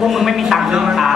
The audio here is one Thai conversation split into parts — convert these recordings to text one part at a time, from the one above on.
พวกมึงไม่มีตังค์ซื้อรองเท้า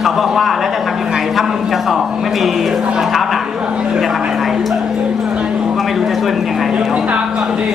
เขาบอกว่าแล้วจะทำยังไง ถ้ามึงจะสอบมึงไม่มีรองเท้าหนังมึงจะทำยังไงกูก็ไม่รู้จะช่วยมึงยังไงแล้วตามก่อนดิ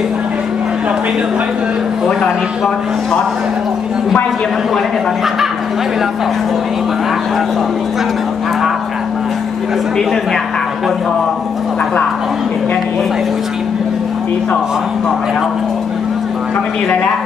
บอกปีหนึ่งค่อยซื้อโอ้ยตอนนี้ก็ช็อตกูไม่เทียมทั้งตัวแล้วเนี่ยตอนนี้ไม่เวลาสอบโอ้ยนี่มาเวลาสอบนะครับปีหนึ่งเนี่ยต่างคนพอหลักๆเห็นแค่นี้ใส่หัวชิ้นปีสองบอกแล้ว ก็ไม่มีอะไรแล้ว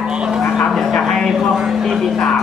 นะครับ เดี๋ยวจะให้พวกที่ปีสาม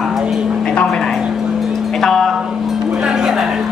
ไอ้ต้องไปไหน ไอ้ต่อนั่นนี่อะไรเนี่ย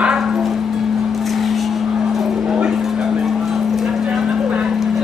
ฮะ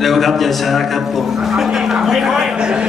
เร็วครับอย่าช้าครับผมไม่ค่อย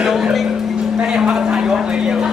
ลงนี่ไม่ให้พัฒนายกเลยเยี่ยมอะ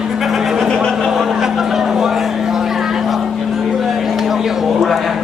ไรอะ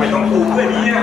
ไม่ต้องปูด้วยเนี่ย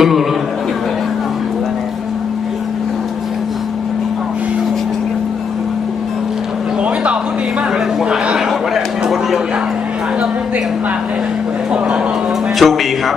ก็รู้แล้วโอ้พี่ต่อพูดดีมากเลยหายไปไหนหมดวะเนี่ยมีคนเดียวเนี่ยเราพูดเด็กมากเลยผมโชคดีครับ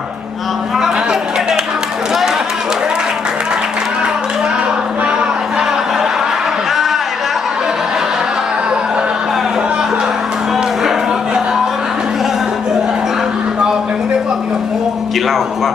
กินเหล้าผมว่า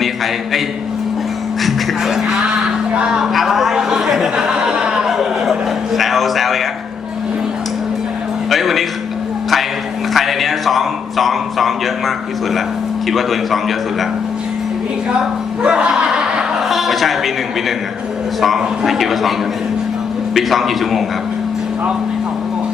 วันนี้ใครเอ้ยอะไรแซวแซวอีกอะเฮ้ยวันนี้ใครใครในเนี้ยซ้อมซ้อมซ้อมเยอะมากที่สุดละคิดว่าตัวเองซ้อมเยอะสุดละพี่ครับไม่ใช่ปีหนึ่งปีหนึ่งอะซ้อมใครคิดว่าซ้อมเยอะบิ๊กซ้อมกี่ชั่วโมงครับเอาสองโมง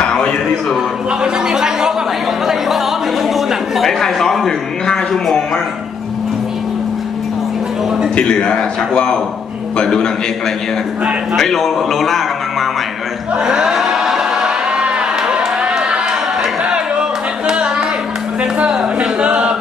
ถามว่าเยอะที่สุดเอาไม่มีใครยกอะไรยกก็ได้ยก น้องหรือมึงดูหนังโป๊เฮ้ยใครซ้อมถึงห้าชั่วโมงมั่งที่เหลือชักว่าวเปิดดูหนังเอกอะไรเงี้ยเฮ้ยโลโลล่ากำลังมาใหม่เลยเซนเซอร์เซนเซอร์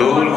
รู้รู้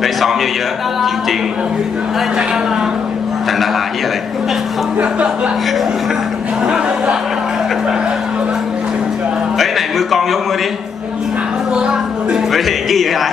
ไปซ้อมเยอะๆจริงอะไรจากอะไรๆแต่ดาราที่อะไร เฮ้ยกี้อะไร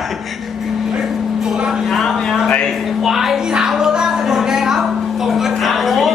ไอ้ควายที่ถามโรล่าสนุกไงครับส่งเงินถามโอ้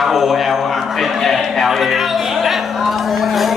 R O L R L A เอาอีกแล้ว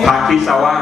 พักพิซาวา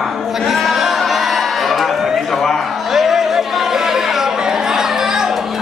โคราชพักพิซาวา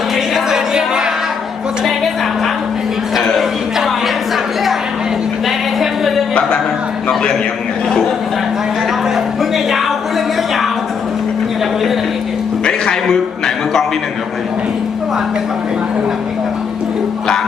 ทีนี้เสือเทียมเนี่ยกูแสดงแค่สามครั้งเออจังหวะนี้สามเรื่องแรงไอเทมด้วยเรื่องนี้แป๊บๆนอกเรื่องเนี้ยมึงเนี่ยกูมึง มือไหนมือกองปีหนึ่งยกมือหลัง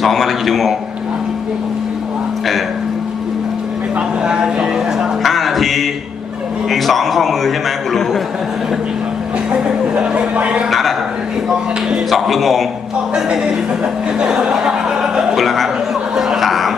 ซ้อมมาแล้วกี่ชั่วโมง เออห้านาทีมึงซ้อมข้อมือใช่ไหมกูรู้ นัดอะสองชั่วโมงคุณละครับสาม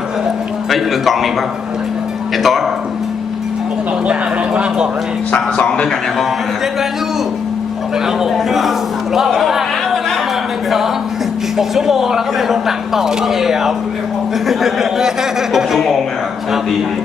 เฮ้ยมือกองมีป่ะไอ้ต๊ดสองคนสองคนบอกแล้วสามซ้อมด้วยกันในห้องนะเจ็ดแวลู หกชั่วโมงแล้วก็ไปลงหนังต่อพี่เอครับหกชั่วโมงเลยเหรอเออดีดี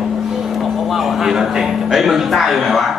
ผมก็ว่าว่าดีแล้วเจ๋งเฮ้ยมือกีตาร์อยู่ไหนวะ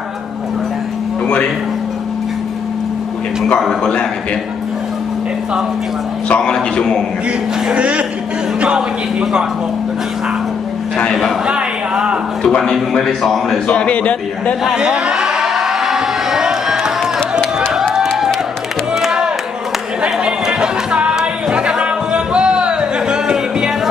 ดูมือดิกูเห็นมึงก่อนเลยคนแรกไอ้เพชรเอ็นซ้อมกี่วันซ้อมมาแล้วกี่ชั่วโมงเนี่ยซ้อมไปกี่ทีก่อนหกทีสามใช่ป่ะได้อะทุกวันนี้มึงไม่ได้ซ้อมเลยซ้อมบนเตียงเดินผ่าน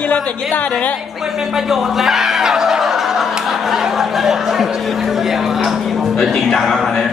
ยีราฟแต่กีตาร์เดี๋ยวนี้มันเป็นประโยชน์แล้วแล้วจริงจังแล้วนะเนี่ย